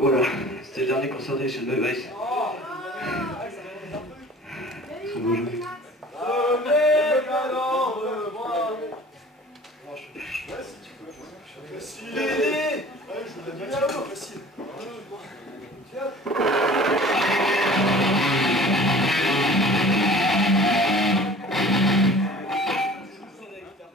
Voilà, c'était le dernier concert des Shane Vice. Son beau jeu.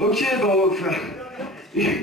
Ok, bon, on va faire Alors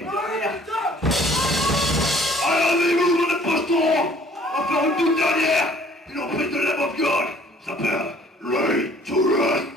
avez-vous mon Encore une toute dernière Il en de la bonne gueule s'appelle Ray Tourette